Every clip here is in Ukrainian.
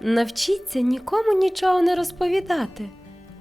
Навчіться нікому нічого не розповідати.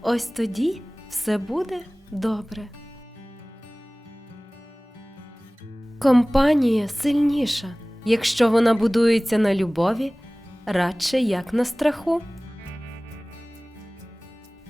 Ось тоді все буде добре. Компанія сильніша, якщо вона будується на любові, радше як на страху.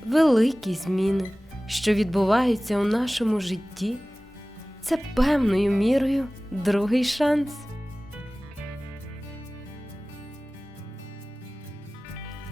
Великі зміни, що відбуваються у нашому житті, це певною мірою другий шанс.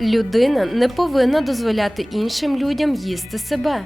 Людина не повинна дозволяти іншим людям їсти себе.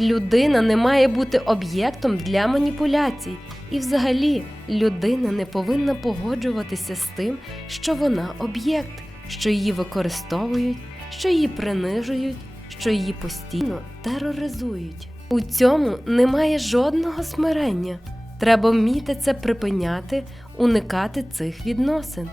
Людина не має бути об'єктом для маніпуляцій, і взагалі людина не повинна погоджуватися з тим, що вона об'єкт, що її використовують, що її принижують, що її постійно тероризують. У цьому немає жодного смирення. Треба вміти це припиняти, уникати цих відносин,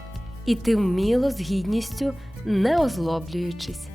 іти вміло з гідністю, не озлоблюючись.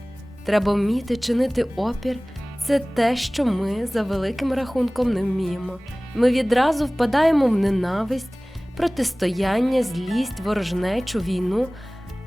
Треба вміти чинити опір. Це те, що ми за великим рахунком не вміємо. Ми відразу впадаємо в ненависть, протистояння, злість, ворожнечу, війну.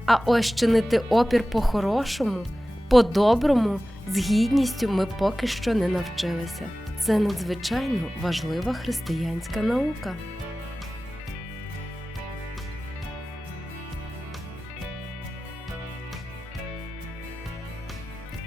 А ось чинити опір по-хорошому, по-доброму, з гідністю ми поки що не навчилися. Це надзвичайно важлива християнська наука.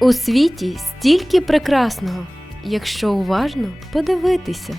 У світі стільки прекрасного, якщо уважно подивитися.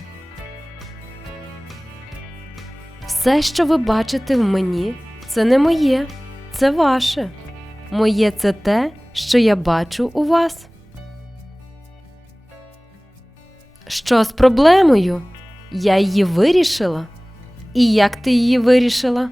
Все, що ви бачите в мені, це не моє, це ваше. Моє це те, що я бачу у вас. Що з проблемою? Я її вирішила. І як ти її вирішила?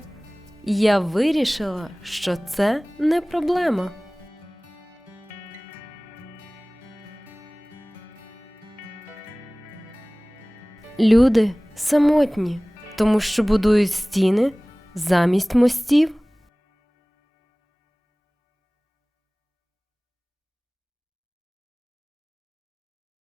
Я вирішила, що це не проблема. Люди самотні, тому що будують стіни замість мостів.